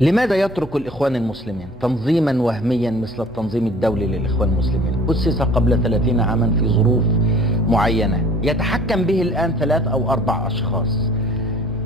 لماذا يترك الإخوان المسلمين تنظيما وهميا مثل التنظيم الدولي للإخوان المسلمين؟ أسس قبل 30 عاما في ظروف معينة يتحكم به الآن ثلاث أو أربع أشخاص.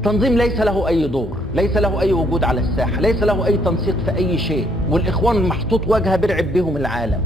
تنظيم ليس له أي دور ليس له أي وجود على الساحة ليس له أي تنسيق في أي شيء والإخوان محطوط واجهة برعب بهم العالم.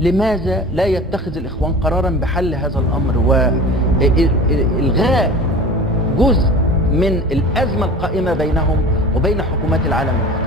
لماذا لا يتخذ الإخوان قرارا بحل هذا الأمر؟ وإلغاء جزء من الأزمة القائمة بينهم وبين حكومات العالم الآخر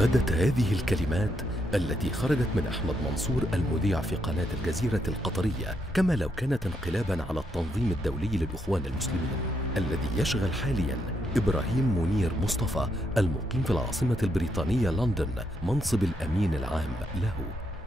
بدت هذه الكلمات التي خرجت من أحمد منصور المذيع في قناة الجزيرة القطرية كما لو كانت انقلابا على التنظيم الدولي للإخوان المسلمين الذي يشغل حاليا إبراهيم منير مصطفى المقيم في العاصمة البريطانية لندن منصب الأمين العام له.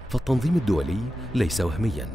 فالتنظيم الدولي ليس وهميا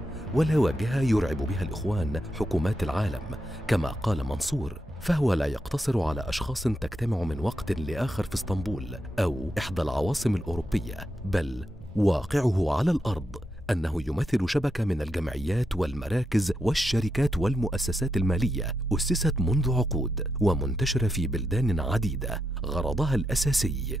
ولا واجهة يرعب بها الإخوان حكومات العالم. كما قال منصور فهو لا يقتصر على أشخاص تجتمع من وقت لآخر في إسطنبول أو إحدى العواصم الأوروبية بل واقعه على الأرض أنه يمثل شبكة من الجمعيات والمراكز والشركات والمؤسسات المالية أسست منذ عقود ومنتشرة في بلدان عديدة. غرضها الأساسي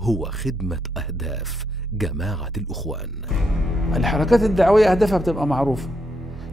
هو خدمة أهداف جماعة الأخوان. الحركات الدعوية أهدافها بتبقى معروفة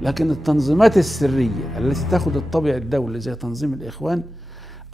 لكن التنظيمات السرية التي تأخذ الطابع الدولي زي تنظيم الإخوان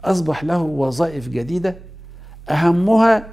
أصبح له وظائف جديدة. أهمها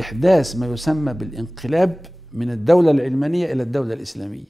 إحداث ما يسمى بالانقلاب من الدولة العلمانية إلى الدولة الإسلامية.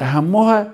أهمها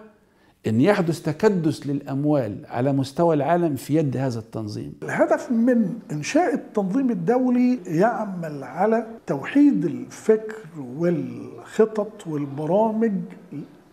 أن يحدث تكدس للأموال على مستوى العالم في يد هذا التنظيم. الهدف من إنشاء التنظيم الدولي يعمل على توحيد الفكر والخطط والبرامج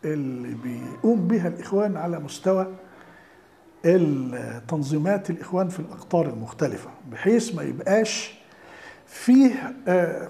اللي بيقوم بها الإخوان على مستوى التنظيمات الإخوان في الأقطار المختلفة بحيث ما يبقاش فيه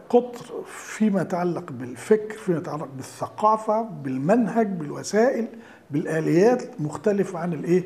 قطر فيما يتعلق بالفكر فيما يتعلق بالثقافة بالمنهج بالوسائل بالآليات مختلفة عن الإيه؟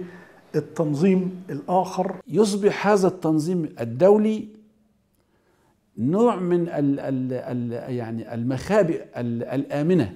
التنظيم الآخر. يصبح هذا التنظيم الدولي نوع من ال ال ال يعني المخابئ الآمنة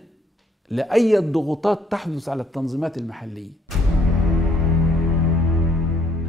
لأي ضغوطات تحدث على التنظيمات المحلية.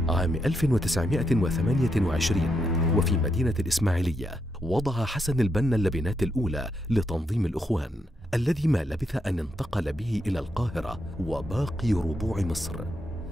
عام 1928 وفي مدينة الإسماعيلية وضع حسن البنا اللبنات الأولى لتنظيم الإخوان الذي ما لبث أن انتقل به إلى القاهرة وباقي ربوع مصر.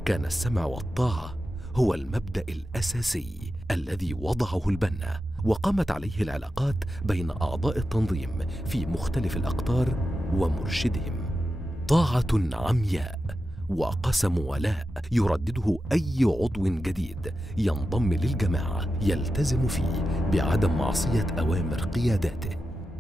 كان السمع والطاعة هو المبدأ الأساسي الذي وضعه البنا وقامت عليه العلاقات بين أعضاء التنظيم في مختلف الأقطار ومرشدهم. طاعة عمياء. وقسم ولاء يردده أي عضو جديد ينضم للجماعة يلتزم فيه بعدم معصية أوامر قياداته.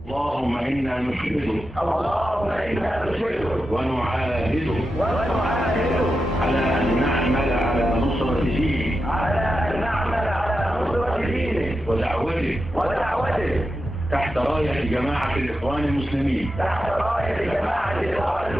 اللهم إنا نشهد اللهم إنا نشهد ونعاهد ونعاهد على أن نعمل على نصرة دينه. على أن نعمل على نصرة دينه. ودعوته. ودعوته. تحت راية جماعة الإخوان المسلمين. تحت راية جماعة الإخوان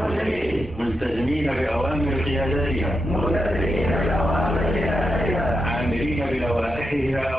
بأوامر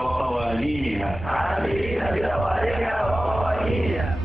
وقوانينها عاملين بلوائحها وقوانينها.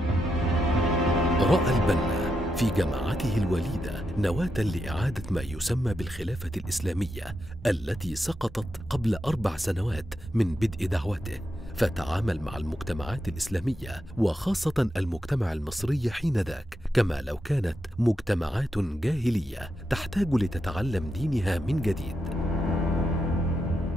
رأى البنا في جماعته الوليدة نواة لإعادة ما يسمى بالخلافة الإسلامية التي سقطت قبل أربع سنوات من بدء دعوته. فتعامل مع المجتمعات الإسلامية وخاصة المجتمع المصري حينذاك كما لو كانت مجتمعات جاهلية تحتاج لتتعلم دينها من جديد.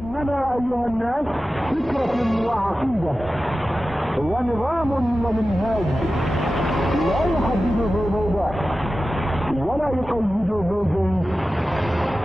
إننا أيها الناس فكرة وعقيدة ونظام ومنهاج لا يحدده موضع ولا يقيده جنس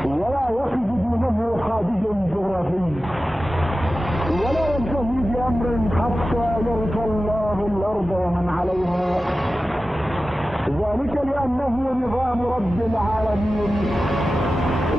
ولا يقف دونه خادج جغرافي. ولا ينتهي بأمر حتى يرث الله الأرض ومن عليها. ذلك لأنه نظام رب العالمين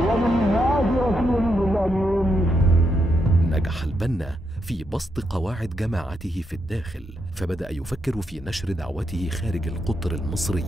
ومنهاج رسوله الأمين. نجح البنا في بسط قواعد جماعته في الداخل فبدأ يفكر في نشر دعوته خارج القطر المصري.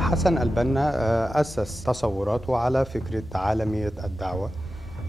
حسن البنا آه، أسس تصوراته على فكرة عالمية الدعوة. آه،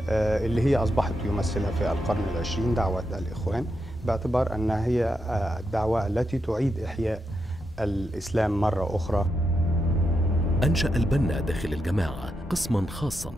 اللي هي أصبحت يمثلها في القرن العشرين دعوة الإخوان باعتبار أنها هي آه، الدعوة التي تعيد إحياء الإسلام مرة أخرى. أنشأ البنا داخل الجماعة قسما خاصا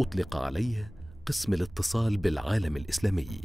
أطلق عليه قسم الاتصال بالعالم الإسلامي.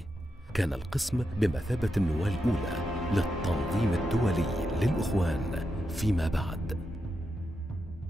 كان القسم بمثابة النواة الأولى للتنظيم الدولي للإخوان فيما بعد.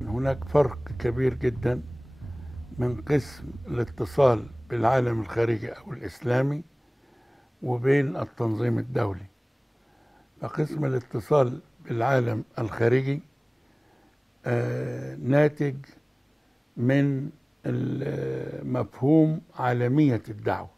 هناك فرق كبير جدا من قسم الاتصال بالعالم الخارجي أو الإسلامي وبين التنظيم الدولي. فقسم الاتصال بالعالم الخارجي آه، ناتج من مفهوم عالمية الدعوة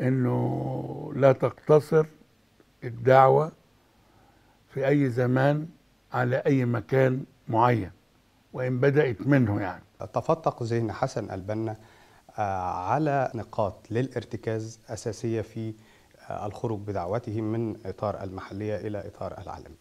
إنه لا تقتصر الدعوة في أي زمان على أي مكان معين وإن بدأت منه يعني. تفتق ذهن حسن البنا على نقاط للارتكاز أساسية في آه، الخروج بدعوته من إطار المحلية إلى إطار العالمي.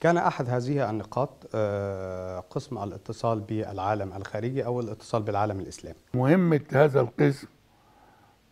كان أحد هذه النقاط آه، قسم الاتصال بالعالم الخارجي أو الاتصال بالعالم الإسلامي. مهمة هذا القسم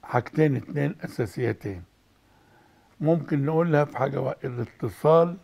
حاجتين اتنين أساسيتين. ممكن نقولها في حاجة الاتصال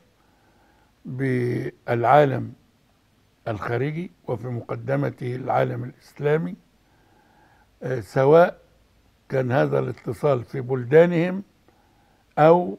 بالعالم الخارجي وفي مقدمته العالم الإسلامي. سواء كان هذا الاتصال في بلدانهم أو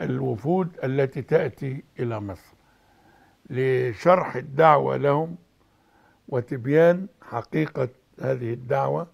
الوفود التي تأتي إلى مصر. لشرح الدعوة لهم وتبيان حقيقة هذه الدعوة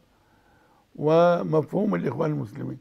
ومفهوم الإخوان المسلمين.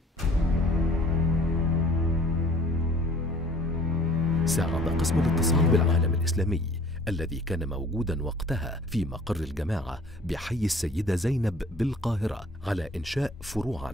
ساعد قسم الاتصال بالعالم الإسلامي الذي كان موجودا وقتها في مقر الجماعة بحي السيدة زينب بالقاهرة على إنشاء فروعا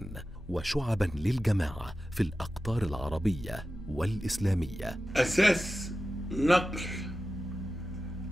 وشعبا للجماعة في الأقطار العربية والإسلامية. أساس نقل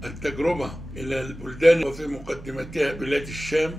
التجربة إلى البلدان وفي مقدمتها بلاد الشام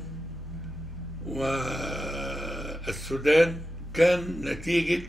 والسودان كان نتيجة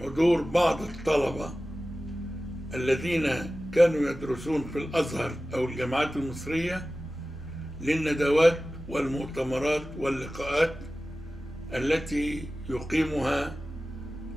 حضور بعض الطلبة الذين كانوا يدرسون في الأزهر أو الجامعات المصرية للندوات والمؤتمرات واللقاءات التي يقيمها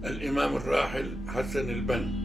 الإمام الراحل حسن البنا.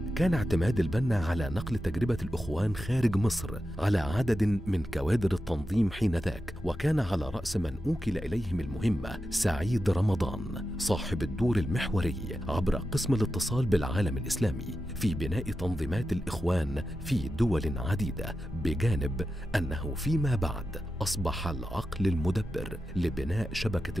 كان اعتماد البنا على نقل تجربة الأخوان خارج مصر على عدد من كوادر التنظيم حينذاك وكان على رأس من أوكل إليهم المهمة سعيد رمضان صاحب الدور المحوري عبر قسم الاتصال بالعالم الإسلامي في بناء تنظيمات الإخوان في دول عديدة بجانب أنه فيما بعد أصبح العقل المدبر لبناء شبكة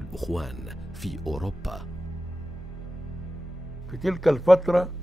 الأخوان في أوروبا. في تلك الفترة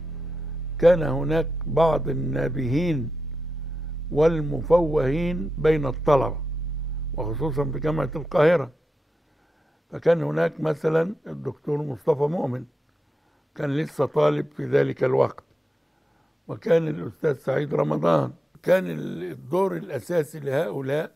كان هناك بعض النابهين والمفوهين بين الطلبة وخصوصا في جامعة القاهرة. فكان هناك مثلا الدكتور مصطفى مؤمن كان لسه طالب في ذلك الوقت. وكان الأستاذ سعيد رمضان كان الدور الأساسي لهؤلاء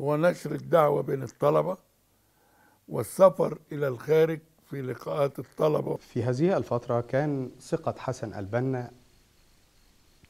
هو نشر الدعوة بين الطلبة والسفر إلى الخارج في لقاءات الطلبة. في هذه الفترة كان ثقة حسن البنا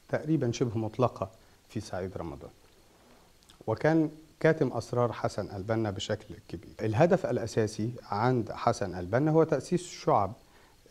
تقريبا شبه مطلقة في سعيد رمضان وكان كاتم أسرار حسن البنا بشكل كبير. الهدف الأساسي عند حسن البنا هو تأسيس شعب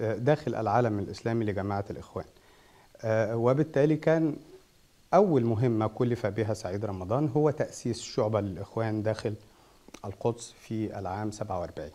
آه، داخل العالم الإسلامي لجماعة الإخوان آه، وبالتالي كان أول مهمة كلف بها سعيد رمضان هو تأسيس شعبة للإخوان داخل القدس في العام 47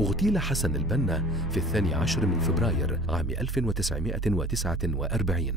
أغتيل حسن البنا في الثاني عشر من فبراير عام 1949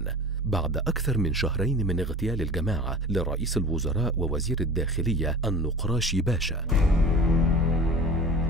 بعد أكثر من شهرين من اغتيال الجماعة لرئيس الوزراء ووزير الداخلية النقراشي باشا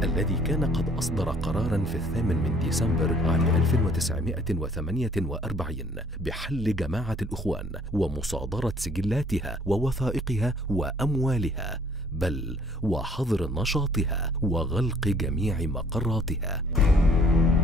الذي كان قد أصدر قرارا في الثامن من ديسمبر عام 1948 بحل جماعة الإخوان ومصادرة سجلاتها ووثائقها وأموالها. بل وحظر نشاطها وغلق جميع مقراتها.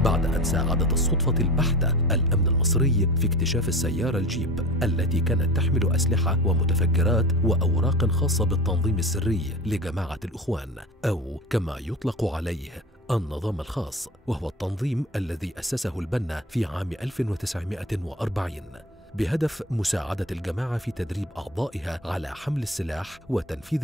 بعد أن ساعدت الصدفة البحتة الأمن المصري في اكتشاف السيارة الجيب التي كانت تحمل أسلحة ومتفجرات وأوراق خاصة بالتنظيم السري لجماعة الإخوان أو كما يطلق عليه النظام الخاص وهو التنظيم الذي أسسه البنا في عام 1940 بهدف مساعدة الجماعة في تدريب أعضائها على حمل السلاح وتنفيذ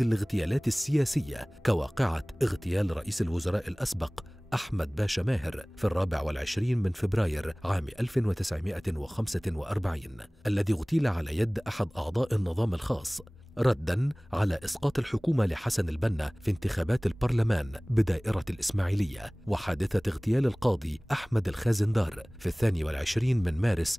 الاغتيالات السياسية كواقعة اغتيال رئيس الوزراء الأسبق أحمد باشا ماهر في الرابع والعشرين من فبراير عام 1945 الذي اغتيل على يد أحد أعضاء النظام الخاص. ردا على إسقاط الحكومة لحسن البنا في انتخابات البرلمان بدائرة الإسماعيلية وحادثة اغتيال القاضي أحمد الخازندار في الثاني والعشرين من مارس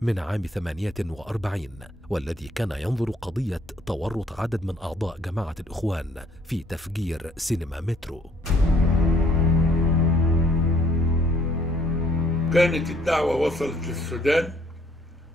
من عام 48 والذي كان ينظر قضية تورط عدد من أعضاء جماعة الإخوان في تفجير سينما مترو. كانت الدعوة وصلت للسودان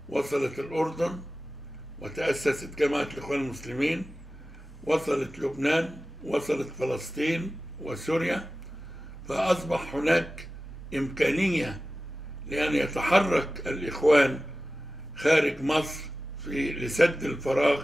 وصلت الأردن وتأسست جماعة الإخوان المسلمين وصلت لبنان وصلت فلسطين وسوريا فأصبح هناك إمكانية لأن يتحرك الإخوان خارج مصر في لسد الفراغ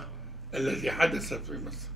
الذي حدث في مصر.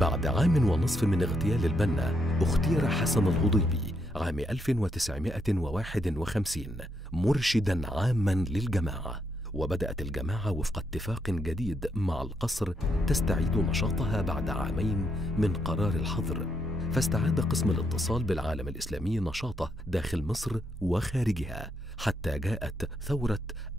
بعد عام ونصف من اغتيال البنا اختير حسن الهضيبي عام 1951 مرشدا عاما للجماعة. وبدأت الجماعة وفق اتفاق جديد مع القصر تستعيد نشاطها بعد عامين من قرار الحظر. فاستعاد قسم الاتصال بالعالم الإسلامي نشاطه داخل مصر وخارجها حتى جاءت ثورة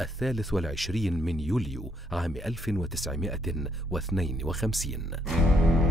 الثالث والعشرين من يوليو عام 1952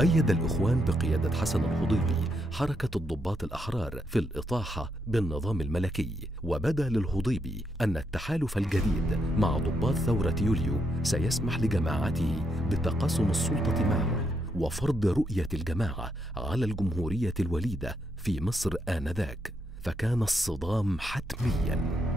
أيد الإخوان بقيادة حسن الهضيبي حركة الضباط الأحرار في الإطاحة بالنظام الملكي وبدأ للهضيبي أن التحالف الجديد مع ضباط ثورة يوليو سيسمح لجماعته بتقاسم السلطة معه وفرض رؤية الجماعة على الجمهورية الوليدة في مصر آنذاك فكان الصدام حتمياً.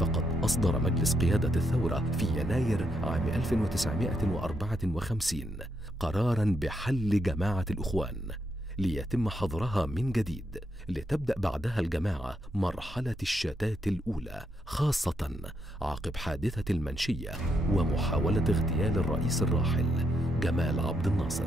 فقد أصدر مجلس قيادة الثورة في يناير عام 1954 قرارا بحل جماعة الإخوان ليتم حظرها من جديد لتبدأ بعدها الجماعة مرحلة الشتات الأولى خاصة عقب حادثة المنشية ومحاولة اغتيال الرئيس الراحل جمال عبد الناصر.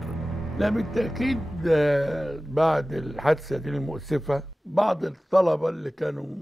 لا بالتأكيد آه، بعد الحادثة دي المؤسفة بعض الطلبة اللي كانوا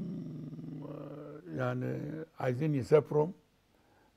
آه، يعني عايزين يسافروا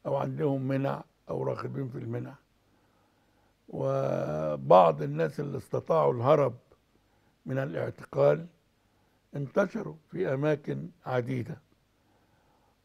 أو عندهم منع أو راغبين في المنع. وبعض الناس اللي استطاعوا الهرب من الاعتقال انتشروا في أماكن عديدة.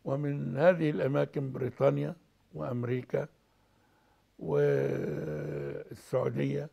ومن هذه الأماكن بريطانيا وأمريكا والسعودية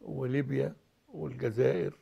وليبيا والجزائر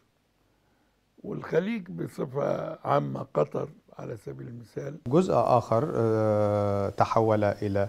والخليج بصفة عامة قطر على سبيل المثال. جزء آخر آه، تحول إلى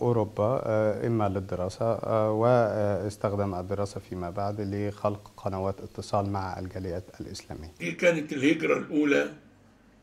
أوروبا آه، إما للدراسة آه، واستخدم الدراسة فيما بعد لخلق قنوات اتصال مع الجاليات الإسلامية. دي كانت الهجرة الأولى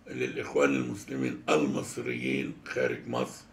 للإخوان المسلمين المصريين خارج مصر.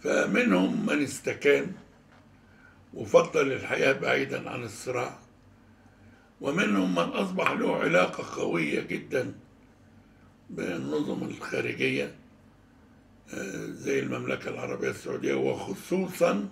فمنهم من استكان وفضل الحياة بعيدا عن الصراع. ومنهم من أصبح له علاقة قوية جدا بالنظم الخارجية. آه، زي المملكة العربية السعودية وخصوصا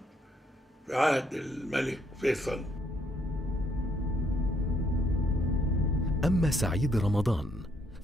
في عهد الملك فيصل. أما سعيد رمضان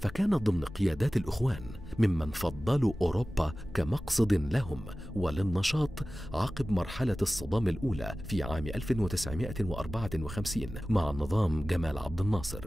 فكان ضمن قيادات الإخوان ممن فضلوا أوروبا كمقصد لهم وللنشاط عقب مرحلة الصدام الأولى في عام 1954 مع نظام جمال عبد الناصر.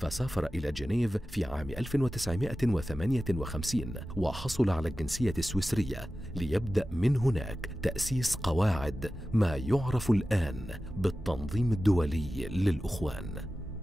فسافر إلى جنيف في عام 1958 وحصل على الجنسية السويسرية ليبدأ من هناك تأسيس قواعد ما يعرف الآن بالتنظيم الدولي للأخوان.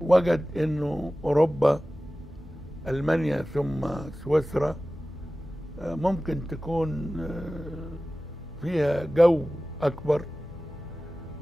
وجد انه أوروبا ألمانيا ثم سويسرا آه، ممكن تكون آه، فيها جو أكبر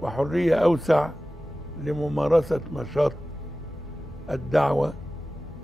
وحرية أوسع لممارسة نشاط الدعوة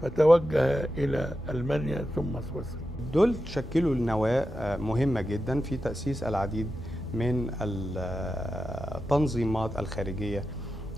فتوجه إلى ألمانيا ثم سويسرا. دول شكلوا النواة آه، مهمة جدا في تأسيس العديد من التنظيمات الخارجية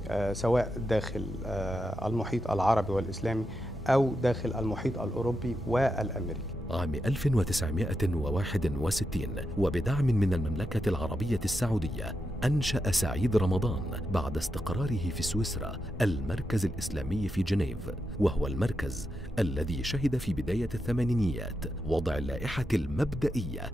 آه، سواء داخل آه، المحيط العربي والإسلامي أو داخل المحيط الأوروبي والأمريكي. عام 1961 وبدعم من المملكة العربية السعودية أنشأ سعيد رمضان بعد استقراره في سويسرا المركز الإسلامي في جنيف وهو المركز الذي شهد في بداية الثمانينيات وضع اللائحة المبدئية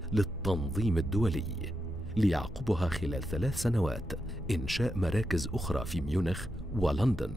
للتنظيم الدولي ليعقبها خلال ثلاث سنوات إنشاء مراكز أخرى في ميونخ ولندن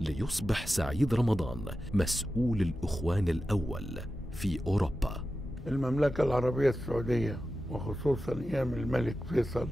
ليصبح سعيد رمضان مسؤول الإخوان الأول. في أوروبا. المملكة العربية السعودية وخصوصا أيام الملك فيصل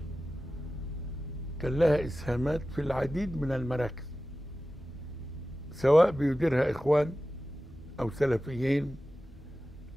كان لها إسهامات في العديد من المراكز سواء بيديرها إخوان أو سلفيين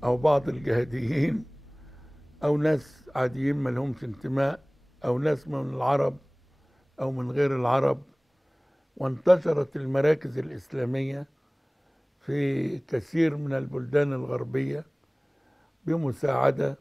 أو بعض الجهاديين أو ناس عاديين ما لهمش انتماء أو ناس من العرب أو من غير العرب. وانتشرت المراكز الإسلامية في كثير من البلدان الغربية بمساعدة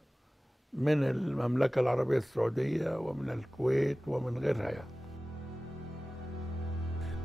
من المملكة العربية السعودية ومن الكويت ومن غيرها يعني.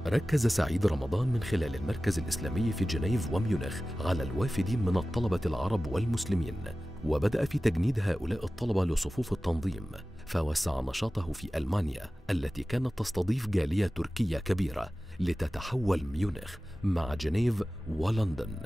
ركز سعيد رمضان من خلال المركز الإسلامي في جنيف وميونخ على الوافدين من الطلبة العرب والمسلمين وبدأ في تجنيد هؤلاء الطلبة لصفوف التنظيم فوسع نشاطه في ألمانيا التي كانت تستضيف جالية تركية كبيرة لتتحول ميونخ مع جنيف ولندن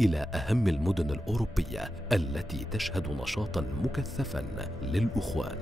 إلى أهم المدن الأوروبية التي تشهد نشاطا مكثفا للأخوان.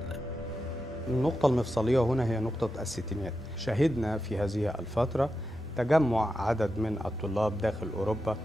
النقطة المفصلية هنا هي نقطة الستينات شهدنا في هذه الفترة تجمع عدد من الطلاب داخل أوروبا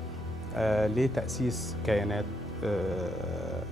آه، لتأسيس كيانات آه،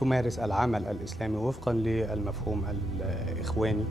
تمارس العمل الإسلامي وفقا للمفهوم الإخواني.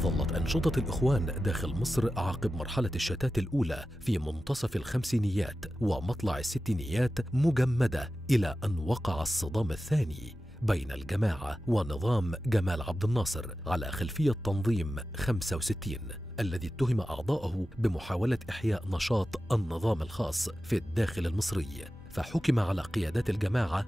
ظلت أنشطة الإخوان داخل مصر عقب مرحلة الشتات الأولى في منتصف الخمسينيات ومطلع الستينيات مجمدة إلى أن وقع الصدام الثاني بين الجماعة ونظام جمال عبد الناصر على خلفية تنظيم 65 الذي اتهم أعضاءه بمحاولة إحياء نشاط النظام الخاص في الداخل المصري فحكم على قيادات الجماعة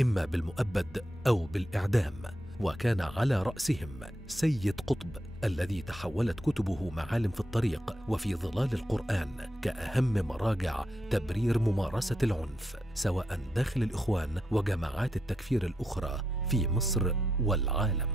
إما بالمؤبد أو بالإعدام. وكان على رأسهم سيد قطب الذي تحولت كتبه معالم في الطريق وفي ظلال القرآن كأهم مراجع تبرير ممارسة العنف سواء داخل الإخوان وجماعات التكفير الأخرى في مصر والعالم.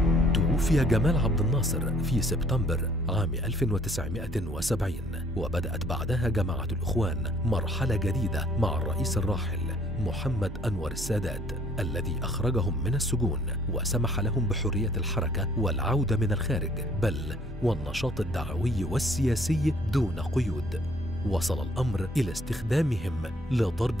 توفي جمال عبد الناصر في سبتمبر عام 1970 وبدأت بعدها جماعة الإخوان مرحلة جديدة مع الرئيس الراحل. محمد أنور السادات الذي أخرجهم من السجون وسمح لهم بحرية الحركة والعودة من الخارج بل والنشاط الدعوي والسياسي دون قيود. وصل الأمر إلى استخدامهم لضرب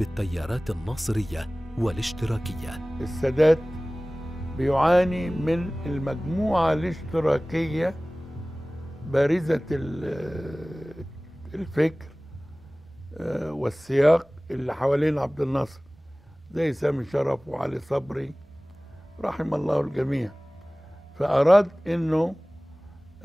التيارات الناصرية والاشتراكية. السادات بيعاني من المجموعة الاشتراكية بارزة ال- الفكر آه، والسياق اللي حوالين عبد الناصر. زي سامي شرف وعلي صبري. رحم الله الجميع. فأراد أنه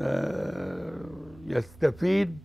آه، يستفيد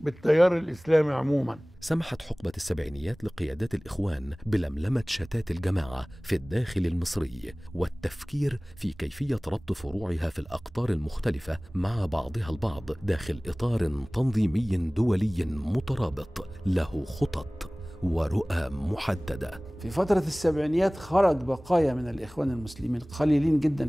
بالتيار الإسلامي عموما. سمحت حقبة السبعينيات لقيادات الإخوان بلملمة شتات الجماعة في الداخل المصري والتفكير في كيفية ربط فروعها في الأقطار المختلفة مع بعضها البعض داخل إطار تنظيمي دولي مترابط له خطط. ورؤى محددة. في فترة السبعينيات خرج بقايا من الإخوان المسلمين قليلين جدا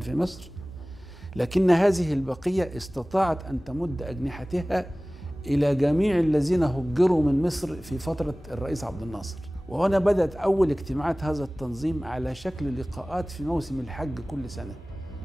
في مصر لكن هذه البقية استطاعت أن تمد أجنحتها إلى جميع الذين هجروا من مصر في فترة الرئيس عبد الناصر. وهنا بدأت أول اجتماعات هذا التنظيم على شكل لقاءات في موسم الحج كل سنة.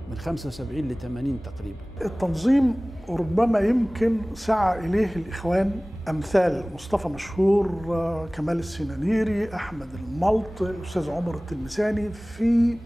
من 75 ل 80 تقريبا. التنظيم ربما يمكن سعى إليه الإخوان أمثال مصطفى مشهور آه، كمال السنانيري أحمد الملط الأستاذ عمر التلمساني في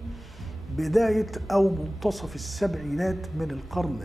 بداية أو منتصف السبعينات من القرن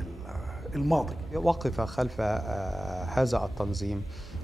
الماضي. وقف خلف آه، هذا التنظيم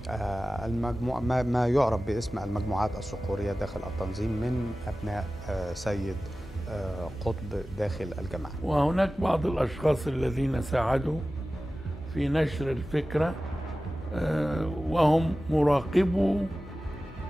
آه، المجموع ما, ما يعرف باسم المجموعات الصقورية داخل التنظيم من أبناء آه، سيد آه، قطب داخل الجماعة وهناك بعض الأشخاص الذين ساعدوا في نشر الفكرة آه، وهم مراقبو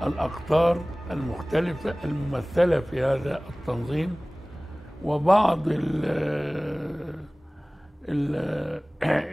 الأقطار المختلفة الممثلة في هذا التنظيم وبعض ال ال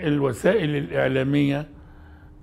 الوسائل الإعلامية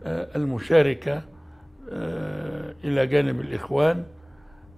آه، المشاركة آه، إلى جانب الإخوان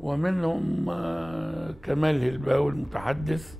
ومنهم آه، كمال هلباوي المتحدث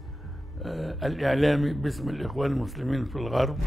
آه، الإعلامي باسم الإخوان المسلمين في الغرب.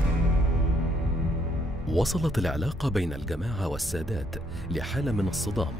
وصلت العلاقة بين الجماعة والسادات لحالة من الصدام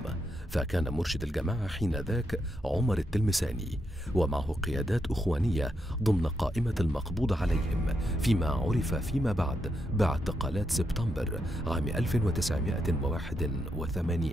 فكان مرشد الجماعة حينذاك عمر التلمساني ومعه قيادات أخوانية ضمن قائمة المقبوض عليهم فيما عرف فيما بعد باعتقالات سبتمبر عام 1981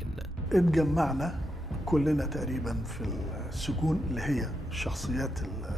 اتجمعنا كلنا تقريبا في السجون اللي هي الشخصيات ال-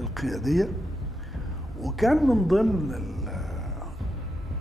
القيادية. وكان من ضمن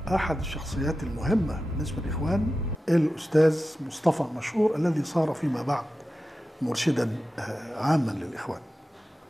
أحد الشخصيات المهمة بالنسبة للإخوان الأستاذ مصطفى مشهور الذي صار فيما بعد مرشدا آه، عاما للإخوان.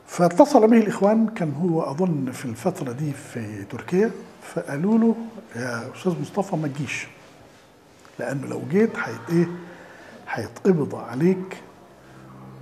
فاتصل به الإخوان كان هو أظن في الفترة دي في تركيا فقالوا له يا أستاذ مصطفى ما تجيش لأنه لو جيت هيت إيه هيتقبض عليك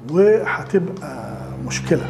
وهتبقى مشكلة.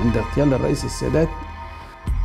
عند اغتيال الرئيس السادات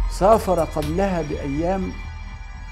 سافر قبلها بأيام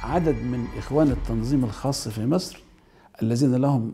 عدد من إخوان التنظيم الخاص في مصر الذين لهم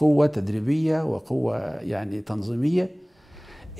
قوة تدريبية وقوة يعني تنظيمية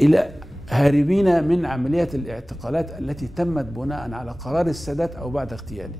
إلى هاربين من عملية الاعتقالات التي تمت بناء على قرار السادات أو بعد اغتياله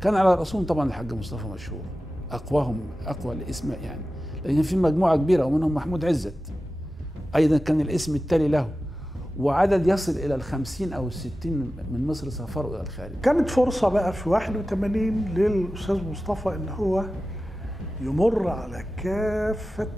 كان على رأسهم طبعا الحاج مصطفى مشهور أقواهم أقوى الاسم يعني. لأن في مجموعة كبيرة ومنهم محمود عزت أيضا كان الاسم التالي له وعدد يصل إلى الخمسين أو الستين من مصر سافروا إلى الخارج. كانت فرصة بقى في 81 للأستاذ مصطفى إن هو يمر على كافة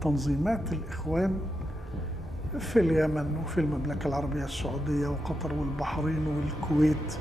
تنظيمات الإخوان في اليمن وفي المملكة العربية السعودية وقطر والبحرين والكويت.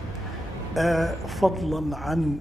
آه، فضلا عن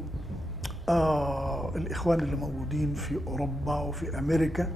آه، الإخوان اللي موجودين في أوروبا وفي أمريكا.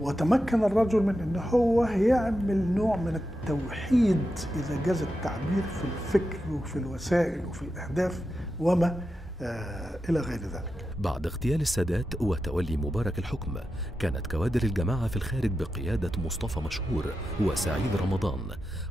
وتمكن الرجل من إن هو يعمل نوع من التوحيد إذا جاز التعبير في الفكر وفي الوسائل وفي الأهداف. وما آه إلى غير ذلك. بعد اغتيال السادات وتولي مبارك الحكم كانت كوادر الجماعة في الخارج بقيادة مصطفى مشهور وسعيد رمضان.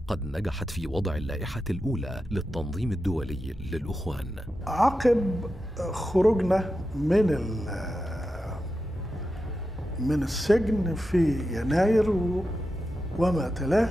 قد نجحت في وضع اللائحة الأولى للتنظيم الدولي للأخوان. عقب خروجنا من من السجن في يناير وما تلاه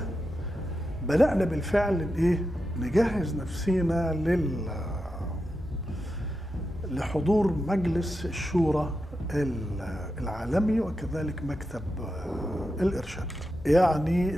بدأنا بالفعل إيه نجهز نفسينا لل لحضور مجلس الشورى ال- العالمي وكذلك مكتب آه، الإرشاد. يعني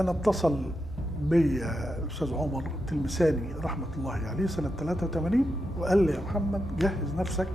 أنا اتصل بي الأستاذ عمر تلمساني رحمة الله عليه سنة 83 وقال لي يا محمد جهز نفسك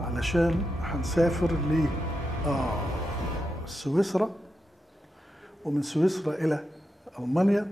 علشان هنسافر ل آه، سويسرا ومن سويسرا إلى ألمانيا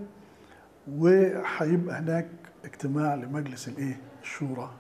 وهيبقى هناك اجتماع لمجلس الإيه؟ الشورى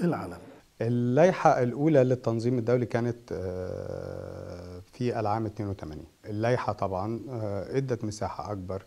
ال- العالمي اللائحة الأولى للتنظيم الدولي كانت آه، في العام 82 اللائحة طبعا آه، إدت مساحة أكبر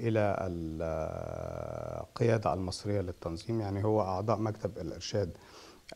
إلى القيادة المصرية للتنظيم. يعني هو أعضاء مكتب الإرشاد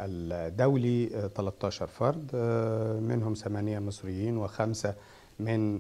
الدولي آه، 13 فرد آه، منهم ثمانية مصريين وخمسة من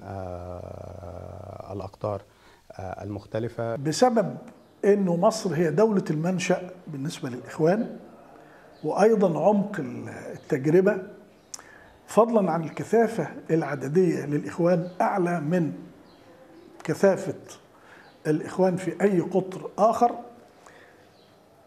الأقطار المختلفة. بسبب إنه مصر هي دولة المنشأ بالنسبة للإخوان وأيضا عمق التجربة. فضلا عن الكثافة العددية للإخوان أعلى من كثافة الإخوان في أي قطر آخر.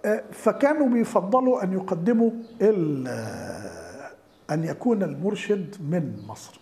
آه، فكانوا بيفضلوا أن يقدموا آه، أن يكون المرشد من مصر.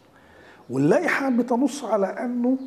واللائحة بتنص على أنه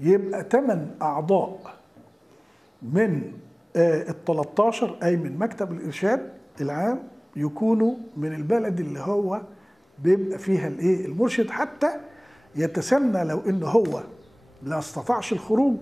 يبقى ثمان أعضاء من ال 13 أي من مكتب الإرشاد العام يكونوا من البلد اللي هو بيبقى فيها الايه؟ المرشد حتى يتسنى لو إن هو لا استطاعش الخروج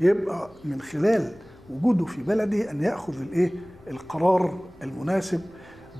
يبقى من خلال وجوده في بلده أن يأخذ الايه؟ القرار المناسب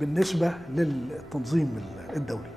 بالنسبة للتنظيم الدولي.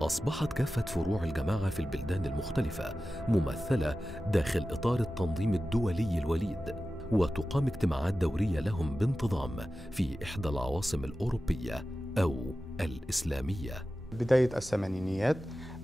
أصبحت كافة فروع الجماعة في البلدان المختلفة ممثلة داخل إطار التنظيم الدولي الوليد. وتقام اجتماعات دورية لهم بانتظام في إحدى العواصم الأوروبية أو الإسلامية. بداية الثمانينيات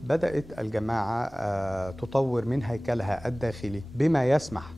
بدأت الجماعة آه، تطور من هيكلها الداخلي بما يسمح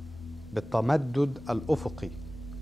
بالتمدد الأفقي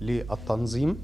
للتنظيم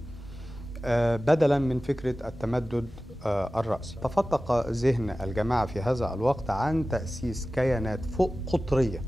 آه، بدلا من فكرة التمدد آه، الرأسي. تفتق ذهن الجماعة في هذا الوقت عن تأسيس كيانات فوق قطرية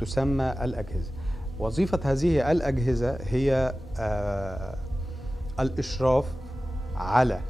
تسمى الأجهزة. وظيفة هذه الأجهزة هي آه، الإشراف على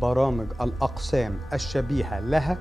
برامج الأقسام الشبيهة لها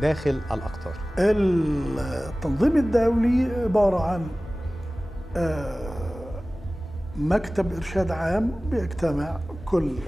داخل الأقطار. التنظيم الدولي عبارة عن آه، مكتب إرشاد عام بيجتمع كل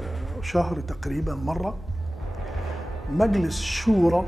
شهر تقريبا مرة. مجلس شورى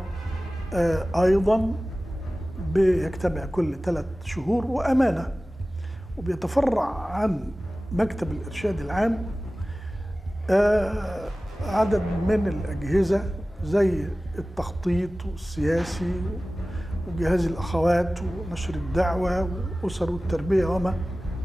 آه، أيضا بيجتمع كل ثلاث شهور وأمانة. وبيتفرع عن مكتب الإرشاد العام آه، عدد من الأجهزة زي التخطيط والسياسي وجهاز الأخوات ونشر الدعوة وأسر التربية وما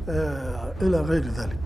آه، إلى غير ذلك.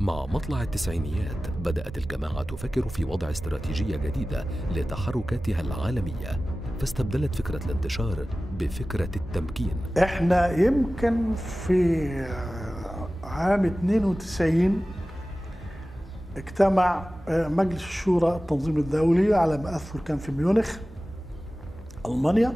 مع مطلع التسعينيات بدأت الجماعة تفكر في وضع استراتيجية جديدة لتحركاتها العالمية. فاستبدلت فكرة الانتشار بفكرة التمكين. إحنا يمكن في عام 92 اجتمع آه، مجلس الشورى التنظيم الدولي على ما اذكر كان في ميونخ ألمانيا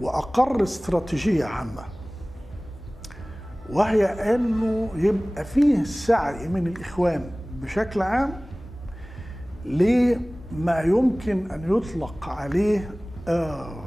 وأقر استراتيجية عامة وهي إنه يبقى فيه سعي من الإخوان بشكل عام لما يمكن أن يطلق عليه آه،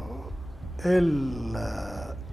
الاتحاد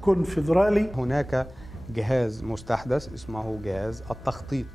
كونفدرالي. هناك جهاز مستحدث اسمه جهاز التخطيط.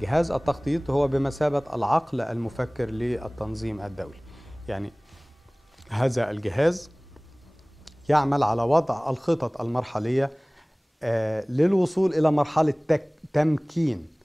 جهاز التخطيط هو بمثابة العقل المفكر للتنظيم الدولي. يعني هذا الجهاز يعمل على وضع الخطط المرحلية آه، للوصول إلى مرحلة تمكين.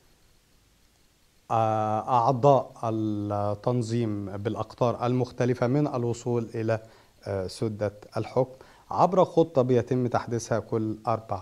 أعضاء التنظيم بالأقطار المختلفة من الوصول إلى آه، سدة الحكم عبر خطة بيتم تحديثها كل أربع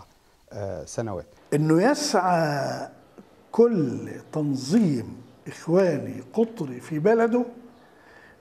آه، سنوات. إنه يسعى كل تنظيم إخواني قطري في بلده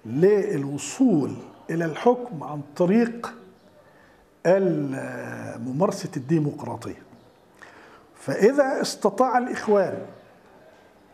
للوصول إلى الحكم عن طريق ال- ممارسه الديمقراطية. فإذا استطاع الإخوان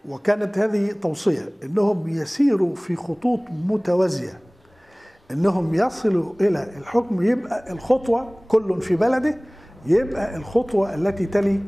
وكانت هذه توصية إنهم يسيروا في خطوط متوازية إنهم يصلوا إلى الحكم يبقى الخطوة كل في بلده يبقى الخطوة التي تلي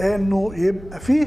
أنه يبقى فيه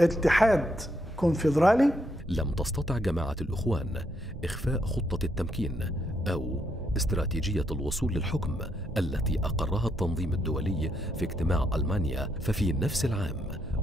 اتحاد كونفدرالي. لم تستطع جماعة الإخوان إخفاء خطة التمكين أو استراتيجية الوصول للحكم التي أقرها التنظيم الدولي في اجتماع ألمانيا ففي نفس العام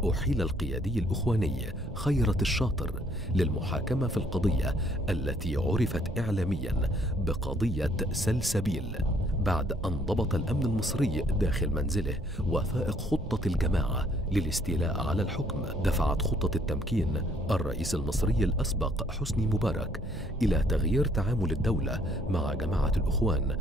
أحيل القيادي الأخواني خيرت الشاطر للمحاكمة في القضية التي عرفت إعلاميا بقضية سلسبيل. بعد أن ضبط الأمن المصري داخل منزله وثائق خطة الجماعة للاستيلاء على الحكم. دفعت خطة التمكين الرئيس المصري الأسبق حسني مبارك إلى تغيير تعامل الدولة مع جماعة الإخوان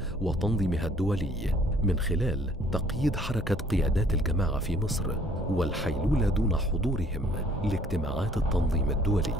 وتنظيمها الدولي من خلال تقييد حركة قيادات الجماعة في مصر والحيلولة دون حضورهم لاجتماعات التنظيم الدولي.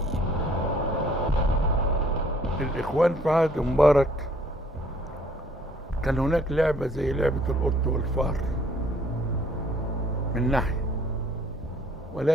الإخوان في عهد مبارك كان هناك لعبة زي لعبة القط والفار من ناحية.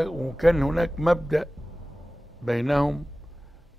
وكان هناك مبدأ بينهم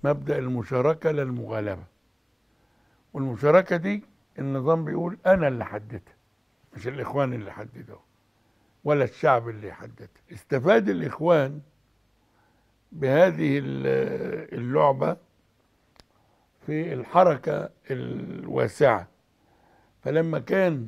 مبدأ المشاركة لا المغالبة والمشاركة دي النظام بيقول أنا اللي حددها مش الإخوان اللي حددها ولا الشعب اللي يحددها استفاد الإخوان بهذه ال- اللعبة في الحركة الواسعة. فلما كان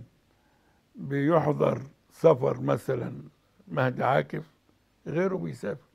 بيحضر سفر مثلا مهدي عاكف غيره بيسافر.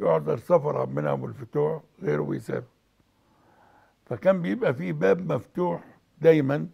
يحضر سفر عبد المنعم أبو الفتوح غيره بيسافر. فكان بيبقى في باب مفتوح دايما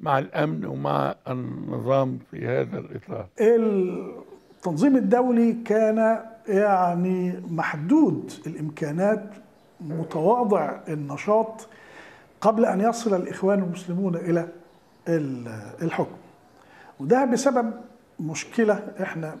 مع الأمن ومع النظام في هذا الإطار. التنظيم الدولي كان يعني محدود. الإمكانات متواضع. النشاط قبل أن يصل الإخوان المسلمون إلى ال- الحكم. وده بسبب مشكلة إحنا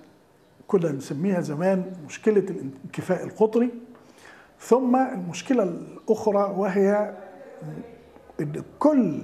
كنا بنسميها زمان مشكلة الانكفاء القطري ثم المشكلة الأخرى وهي إن كل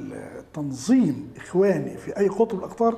تنظيم إخواني في أي من الأقطار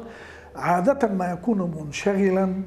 عادة ما يكون منشغلا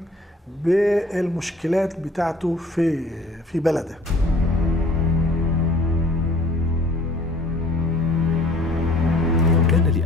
بالمشكلات بتاعته في في بلده.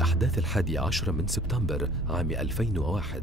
كان لأحداث الحادي عشر من سبتمبر عام 2001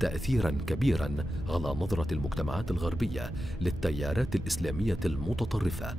تأثيرا كبيرا على نظرة المجتمعات الغربية للتيارات الإسلامية المتطرفة.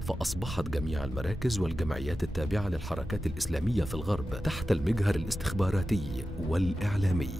فأصبحت جميع المراكز والجمعيات التابعة للحركات الإسلامية في الغرب تحت المجهر الاستخباراتي والإعلامي.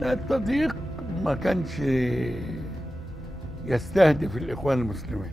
لا التضييق ما كانش يستهدف الإخوان المسلمين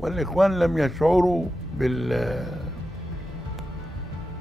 والإخوان لم يشعروا بال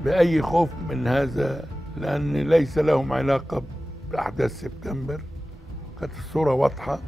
بأي خوف من هذا لأن ليس لهم علاقة بأحداث سبتمبر. كانت الصورة واضحة.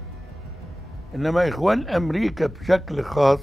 إنما إخوان أمريكا بشكل خاص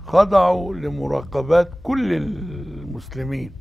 خضعوا لمراقبات كل المسلمين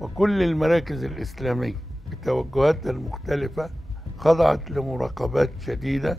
وكل المراكز الإسلامية. بتوجهاتها المختلفة خضعت لمراقبات شديدة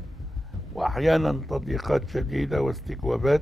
وأحيانا تضييقات شديدة واستجوابات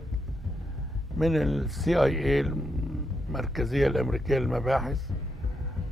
من ال CIA المركزية الأمريكية للمباحث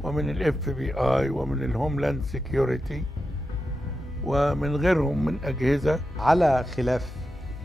ومن ال FBI ومن ال Homeland Security ومن غيرهم من أجهزة. على خلاف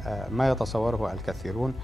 آه، ما يتصوره الكثيرون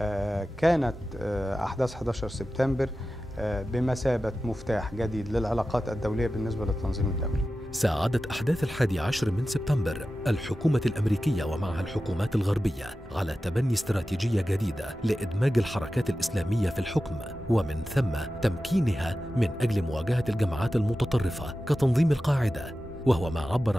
آه، كانت آه، أحداث 11 سبتمبر بمثابة مفتاح جديد للعلاقات الدولية بالنسبة للتنظيم الدولي. ساعدت أحداث الحادي عشر من سبتمبر الحكومة الأمريكية ومعها الحكومات الغربية على تبني استراتيجية جديدة لإدماج الحركات الإسلامية في الحكم ومن ثم تمكينها من أجل مواجهة الجماعات المتطرفة كتنظيم القاعدة. وهو ما عبر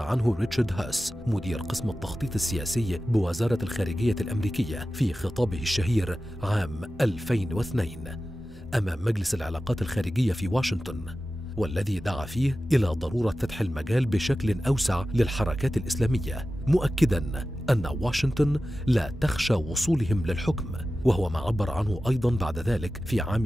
عنه ريتشارد هاس مدير قسم التخطيط السياسي بوزارة الخارجية الأمريكية في خطابه الشهير عام 2002 أمام مجلس العلاقات الخارجية في واشنطن والذي دعا فيه إلى ضرورة فتح المجال بشكل أوسع للحركات الإسلامية مؤكدا أن واشنطن لا تخشى وصولهم للحكم وهو ما عبر عنه أيضا بعد ذلك في عام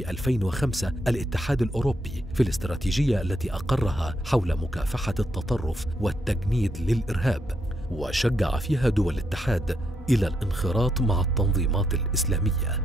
2005 الاتحاد الأوروبي في الاستراتيجية التي أقرها حول مكافحة التطرف والتجنيد للإرهاب وشجع فيها دول الاتحاد إلى الانخراط مع التنظيمات الإسلامية.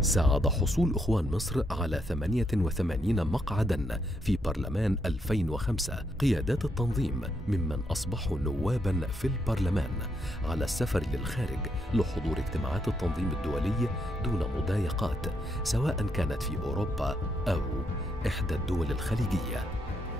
ساعد حصول إخوان مصر على 88 مقعدا في برلمان 2005 قيادات التنظيم ممن أصبحوا نوابا في البرلمان على السفر للخارج لحضور اجتماعات التنظيم الدولي دون مضايقات سواء كانت في أوروبا أو إحدى الدول الخليجية.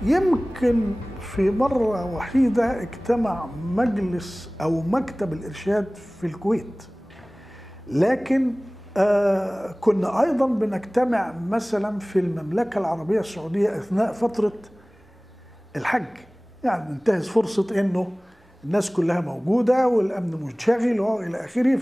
يمكن في مرة وحيدة اجتمع مجلس أو مكتب الإرشاد في الكويت لكن آه كنا أيضا بنجتمع مثلا في المملكة العربية السعودية أثناء فترة الحج. يعني بننتهز فرصة إنه الناس كلها موجودة والأمن منشغل وإلى آخره.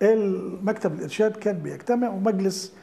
فالمكتب الإرشاد كان بيجتمع ومجلس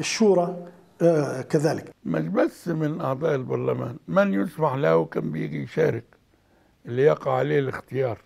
الشورى آه كذلك. مش بس من أعضاء البرلمان من يسمح له كان بيجي يشارك اللي يقع عليه الاختيار.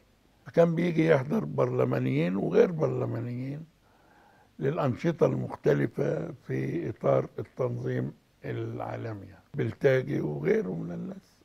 كان بيجي يحضر برلمانيين وغير برلمانيين. للأنشطة المختلفة في إطار التنظيم العالمي. بلتاجي وغيره من الناس.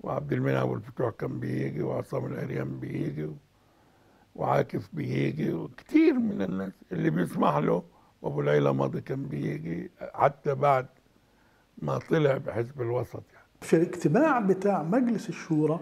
وعبد المنعم أبو الفتوح كان بيجي وعصام العريان بيجي وعاكف بيجي وكتير من الناس اللي بيسمح له. وأبو العيلة ماضي كان بيجي حتى بعد ما طلع بحزب الوسط يعني. في الاجتماع بتاع مجلس الشورى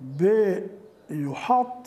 بيحاط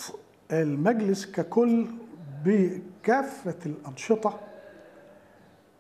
المجلس ككل بكافة الأنشطة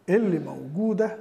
اللي موجودة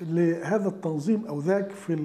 لهذا التنظيم أو ذاك في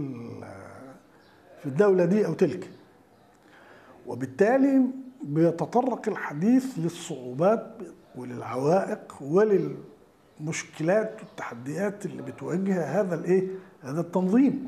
في الدولة دي أو تلك. وبالتالي بيتطرق الحديث للصعوبات وللعوائق وللمشكلات والتحديات اللي بتواجهها هذا الإيه؟ هذا التنظيم.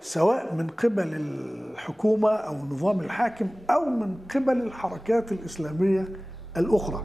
سواء من قبل الحكومة أو النظام الحاكم أو من قبل الحركات الإسلامية الأخرى.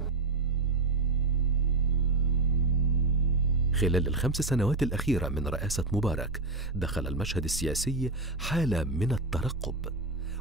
خلال الخمس سنوات الأخيرة من رئاسة مبارك دخل المشهد السياسي حالة من الترقب.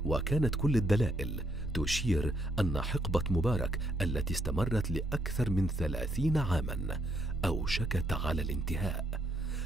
وكانت كل الدلائل تشير أن حقبة مبارك التي استمرت لأكثر من ثلاثين عاما أوشكت على الانتهاء.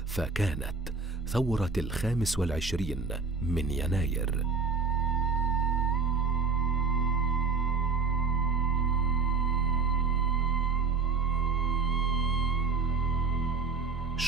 فكانت ثورة الخامس والعشرين من يناير.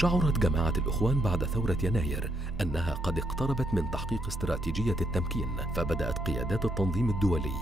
شعرت جماعة الإخوان بعد ثورة يناير أنها قد اقتربت من تحقيق استراتيجية التمكين فبدأت قيادات التنظيم الدولي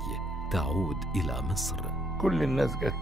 تعود إلى مصر. كل الناس جت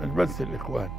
مش بس الإخوان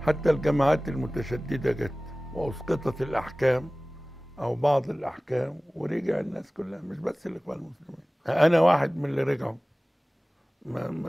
حتى الجماعات المتشددة جت وأسقطت الأحكام أو بعض الأحكام ورجع الناس كلها مش بس الإخوان المسلمين. أنا واحد من اللي رجعوا.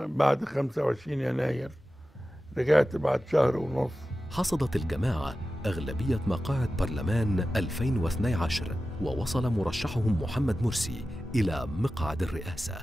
بعد 25 يناير رجعت بعد شهر ونص حصدت الجماعة أغلبية مقاعد برلمان 2012 ووصل مرشحهم محمد مرسي إلى مقعد الرئاسة.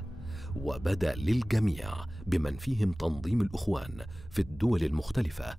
وبدأ للجميع بمن فيهم تنظيم الأخوان في الدول المختلفة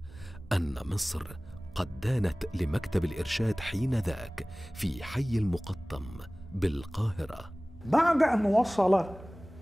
أن مصر قد دانت لمكتب الإرشاد حين ذاك في حي المقطم بالقاهرة. بعد أن وصل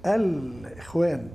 الإخوان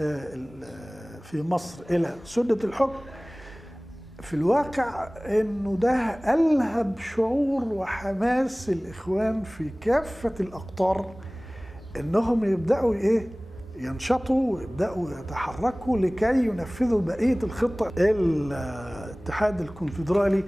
آه، آه، في مصر إلى سدة الحكم في الواقع أنه ده ألهب شعور وحماس الإخوان في كافة الأقطار أنهم يبدأوا إيه؟ ينشطوا ويبدأوا يتحركوا لكي ينفذوا بقية الخطة الاتحاد الكونفدرالي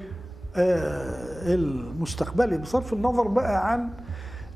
آه، المستقبلي. بصرف النظر بقى عن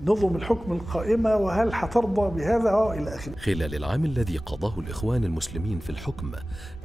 نظم الحكم القائمة وهل هترضى بهذا وإلى آخره. خلال العام الذي قضاه الإخوان المسلمين في الحكم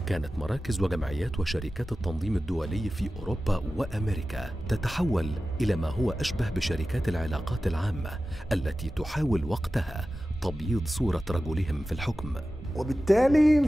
كانت مراكز وجمعيات وشركات التنظيم الدولي في أوروبا وأمريكا تتحول إلى ما هو أشبه بشركات العلاقات العامة التي تحاول وقتها تبييض صورة رجلهم في الحكم. وبالتالي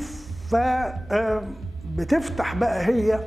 ف آه، بتفتح بقى هي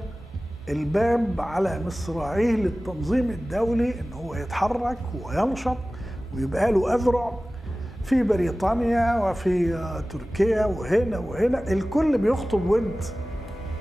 الباب على مصراعيه للتنظيم الدولي إن هو يتحرك وينشط ويبقى له أذرع في بريطانيا وفي آه، تركيا وهنا وهنا. الكل بيخطب ود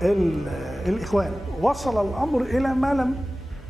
ال- الإخوان. وصل الأمر إلى ما لم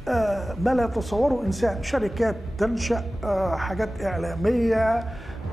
آه، ما لا يتصوره إنسان. شركات تنشأ آه، حاجات إعلامية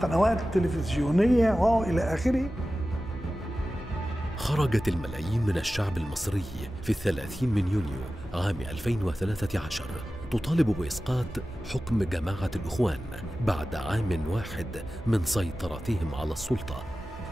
قنوات تلفزيونية والى آخره. خرجت الملايين من الشعب المصري في الثلاثين من يونيو عام 2013 تطالب بإسقاط حكم جماعة الإخوان بعد عام واحد من سيطرتهم على السلطة.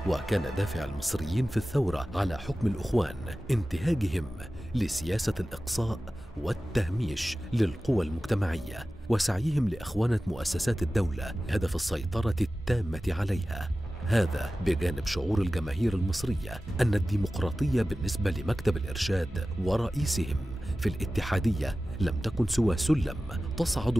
وكان دافع المصريين في الثورة على حكم الإخوان انتهاجهم لسياسة الإقصاء والتهميش للقوى المجتمعية وسعيهم لإخوانة مؤسسات الدولة هدف السيطرة التامة عليها. هذا بجانب شعور الجماهير المصرية أن الديمقراطية بالنسبة لمكتب الإرشاد ورئيسهم في الاتحادية لم تكن سوى سلم تصعد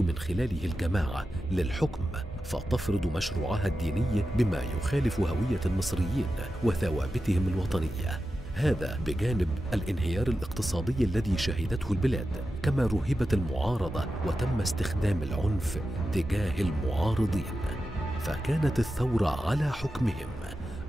من خلاله الجماعة للحكم فتفرض مشروعها الديني بما يخالف هوية المصريين وثوابتهم الوطنية. هذا بجانب الانهيار الاقتصادي الذي شهدته البلاد كما رهبت المعارضة وتم استخدام العنف تجاه المعارضين. فكانت الثورة على حكمهم.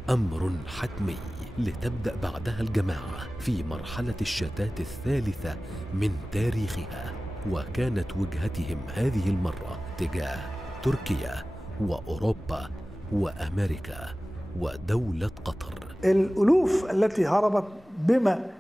أمر حتمي لتبدأ بعدها الجماعة في مرحلة الشتات الثالثة من تاريخها وكانت وجهتهم هذه المرة تجاه تركيا وأوروبا وأمريكا ودولة قطر. الألوف التي هربت بما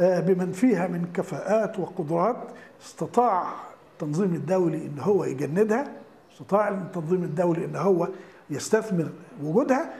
آه، بمن فيها من كفاءات وقدرات استطاع التنظيم الدولي إن هو يجندها. استطاع التنظيم الدولي إن هو يستثمر وجودها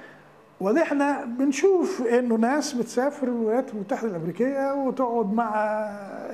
وده إحنا بنشوف إنه ناس بتسافر الولايات المتحدة الأمريكية وتقعد مع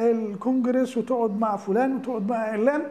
الكونجرس وتقعد مع فلان وتقعد مع علان.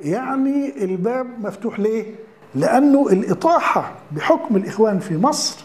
يعني الباب مفتوح ليه؟ لأنه الإطاحة بحكم الإخوان في مصر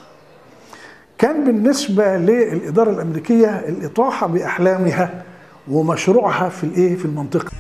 كان بالنسبة للإدارة الأمريكية الإطاحة بأحلامها ومشروعها في الإيه؟ في المنطقة.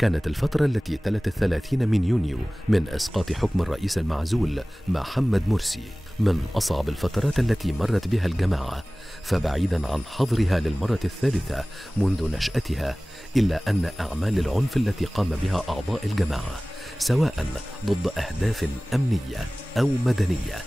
كانت الفترة التي تلت الثلاثين من يونيو من إسقاط حكم الرئيس المعزول محمد مرسي. من أصعب الفترات التي مرت بها الجماعة فبعيدا عن حظرها للمرة الثالثة منذ نشأتها إلا أن أعمال العنف التي قام بها أعضاء الجماعة سواء ضد أهداف أمنية أو مدنية.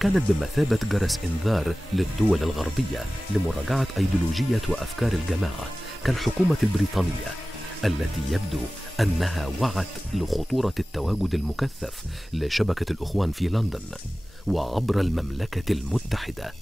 كانت بمثابة جرس إنذار للدول الغربية لمراجعة أيديولوجية وأفكار الجماعة كالحكومة البريطانية التي يبدو أنها وعت لخطورة التواجد المكثف لشبكة الإخوان في لندن وعبر المملكة المتحدة.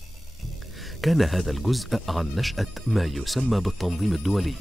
كان هذا الجزء عن نشأة ما يسمى بالتنظيم الدولي.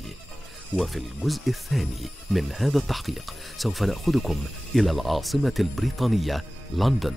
وفي الجزء الثاني من هذا التحقيق سوف نأخذكم إلى العاصمة البريطانية لندن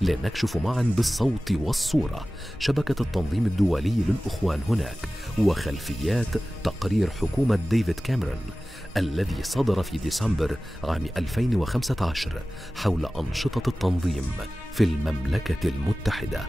لنكشف معا بالصوت والصورة شبكة التنظيم الدولي للأخوان هناك وخلفيات تقرير حكومة ديفيد كاميرون الذي صدر في ديسمبر عام 2015 حول أنشطة التنظيم في المملكة المتحدة.